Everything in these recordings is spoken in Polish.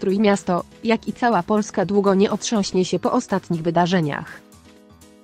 Trójmiasto, jak i cała Polska długo nie otrząśnie się po ostatnich wydarzeniach.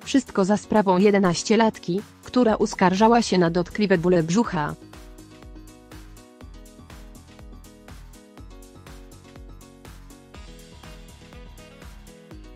Wszystko za sprawą 11-latki, która uskarżała się na dotkliwe bóle brzucha.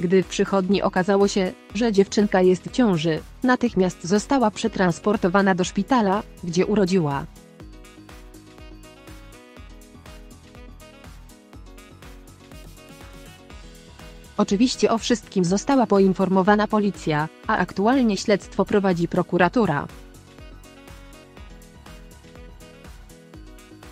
Gdy w przychodni okazało się, że dziewczynka jest w ciąży, natychmiast została przetransportowana do szpitala, gdzie urodziła. Oczywiście o wszystkim została poinformowana policja, a aktualnie śledztwo prowadzi prokuratura.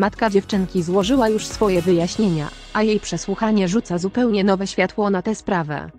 Matka dziewczynki złożyła już swoje wyjaśnienia, a jej przesłuchanie rzuca zupełnie nowe światło na tę sprawę.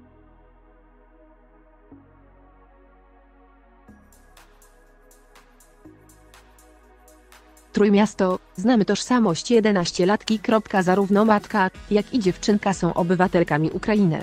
Trójmiasto, znamy tożsamość 11-latki. Zarówno matka, jak i dziewczynka są obywatelkami Ukrainy.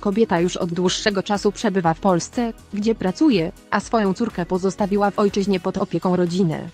Kobieta już od dłuższego czasu przebywa w Polsce, gdzie pracuje, a swoją córkę pozostawiła w ojczyźnie pod opieką rodziny.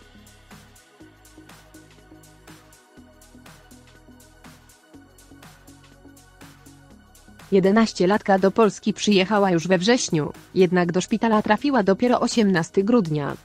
Jedenaściolatka do Polski przyjechała już we wrześniu, jednak do szpitala trafiła dopiero 18 grudnia.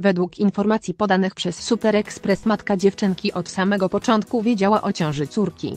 Według informacji podanych przez Super Express matka dziewczynki od samego początku wiedziała o ciąży córki.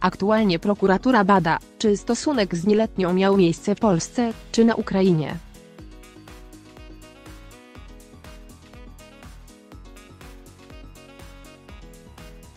Aktualnie prokuratura bada, czy stosunek z nieletnią miał miejsce w Polsce, czy na Ukrainie.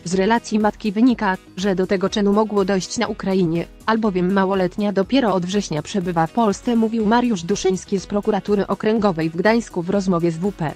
Z relacji matki wynika, że do tego czynu mogło dojść na Ukrainie, albowiem małoletnia dopiero od września przebywa w Polsce mówił Mariusz Duszyński z prokuratury okręgowej w Gdańsku w rozmowie z WP.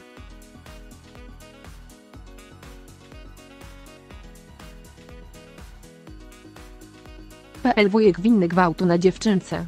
PL wujek winny gwałtu na dziewczynce.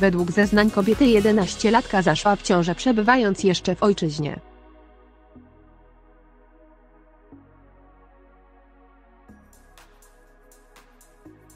Według zeznań kobiety 11-latka zaszła w ciążę przebywając jeszcze w ojczyźnie.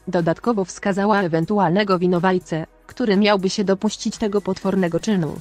Dodatkowo wskazała ewentualnego winowajcę, który miałby się dopuścić tego potwornego czynu.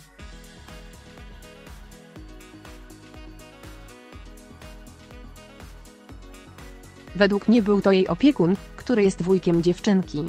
Według mnie był to jej opiekun, który jest wujkiem dziewczynki.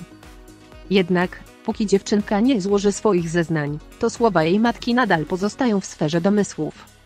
Jednak, póki dziewczynka nie złoży swoich zeznań, to słowa jej matki nadal pozostają w sferze domysłów.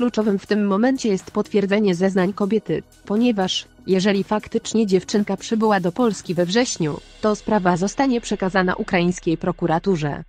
Kluczowym w tym momencie jest potwierdzenie zeznań kobiety, ponieważ, jeżeli faktycznie dziewczynka przybyła do Polski we wrześniu, to sprawa zostanie przekazana ukraińskiej prokuraturze.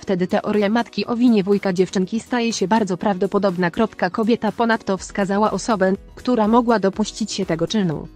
Wtedy teoria matki o winie wujka dziewczynki staje się bardzo prawdopodobna. Kobieta ponadto wskazała osobę, która mogła dopuścić się tego czynu.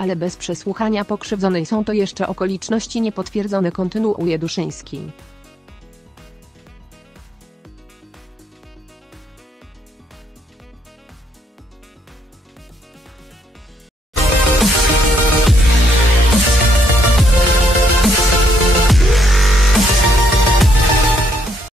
Ale bez przesłuchania pokrzywdzonej są to jeszcze okoliczności niepotwierdzone kontynuuje Duszyński.